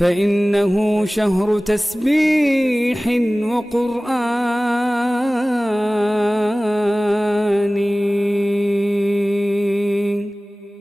فإنه شهر تسبيح وقرآن.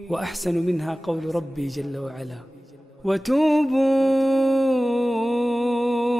وأحسن منها قول ربي جل وعلا. وتوبوا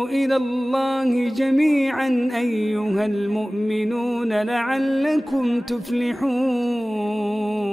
إلى الله جميعا أيها المؤمنون لعلكم تفلحون.